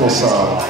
beautiful song.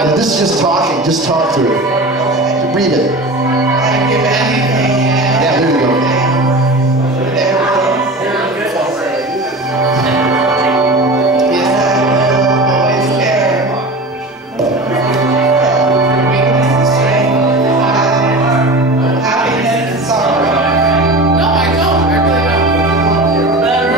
And this is just talking, just talk through it. Read it.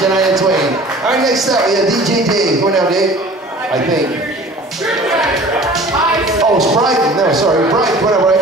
Shania Twain. All right, next up, we have DJ Dave. Come on down, Dave. I think. Oh, it's Brian. No, sorry. Brian, come on down, Brian.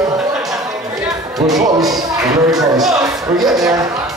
We're close. We're very close. We're getting there.